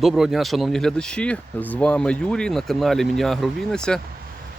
Доброго дня, шановні глядачі! З вами Юрій на каналі Мініагро Вінниця.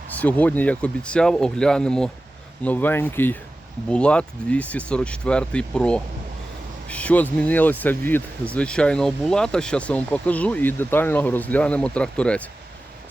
Сьогодні, як обіцяв, оглянемо новенький Булат 244 Pro. Що змінилося від звичайного Булата, зараз я вам покажу і детально розглянемо тракторець.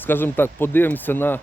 Скажімо так, подивимося на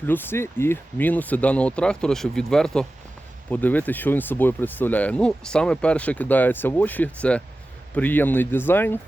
плюси і мінуси даного трактора, щоб відверто подивитися, що він собою представляє. Ну, саме перше кидається в очі, це приємний дизайн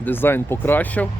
дизайн покращав,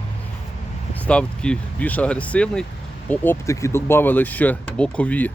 став такий більш агресивний. По оптиці додали ще бокові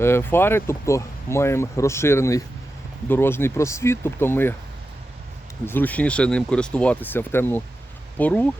е, фари, тобто маємо розширений дорожній просвіт, тобто ми зручніше ним користуватися в темну пору.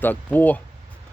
Так, по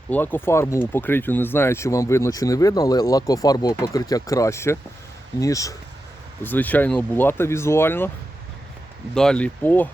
лакофарбовому покриттю не знаю, чи вам видно чи не видно, але лакофарбове покриття краще, ніж звичайного булата візуально. Далі по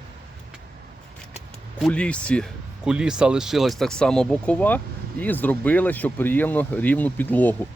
кулісі. Куліса лишилась так само бокова і зробили, що приємно рівну підлогу.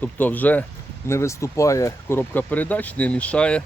Тобто вже не виступає коробка передач, не мішає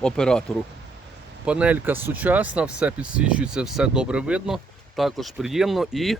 оператору. Панелька сучасна, все підсвічується, все добре видно, також приємно і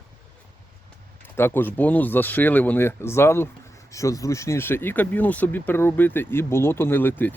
також бонус зашили вони ззаду, що зручніше і кабіну собі переробити, і болото не летить.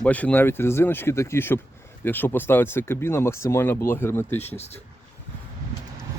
Бачите, навіть резиночки такі, щоб якщо поставиться кабіна, максимальна була герметичність.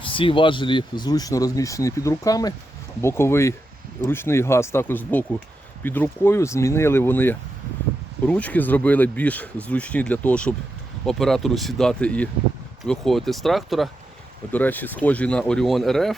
Всі важелі зручно розміщені під руками. Боковий ручний газ також збоку під рукою. Змінили вони ручки, зробили більш зручні для того, щоб оператору сідати і виходити з трактора. До речі, схожі на Orion RF.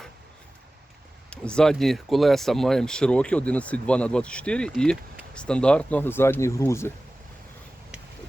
Задні колеса маємо широкі 11,2 на 24 і стандартно задні грузи.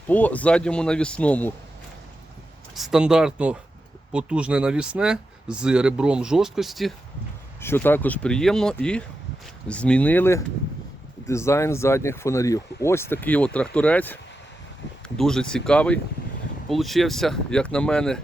По задньому навісному стандартно потужне навісне з ребром жорсткості, що також приємно, і змінили дизайн задніх фонарів. Ось такий от тракторець, дуже цікавий. Получився, як на мене,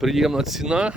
приємна ціна.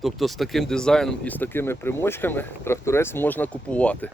Тобто з таким дизайном і з такими примочками тракторець можна купувати.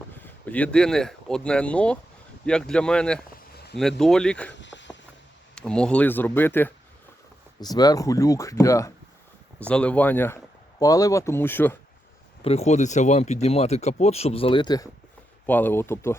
Єдине одне но, як для мене, недолік могли зробити зверху люк для заливання палива, тому що приходиться вам піднімати капот, щоб залити паливо. Тобто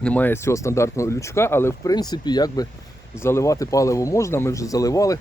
немає цього стандартного лючка, але в принципі якби заливати паливо можна, ми вже заливали.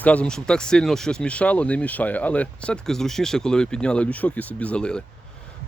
Скажемо, щоб так сильно щось мішало, не мішає. Але все-таки зручніше, коли ви підняли лючок і собі залили.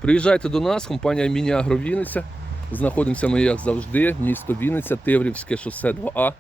Приїжджайте до нас, компанія Міні-Агро Вінниця. Знаходимося ми, як завжди, місто Вінниця, Тиврівське шосе 2А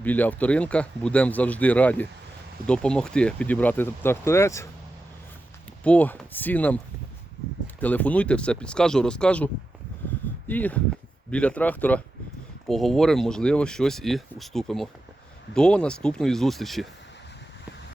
біля авторинка. Будемо завжди раді допомогти підібрати тракторець. По цінам телефонуйте, все підскажу, розкажу. І біля трактора поговоримо, можливо, щось і уступимо. До наступної зустрічі!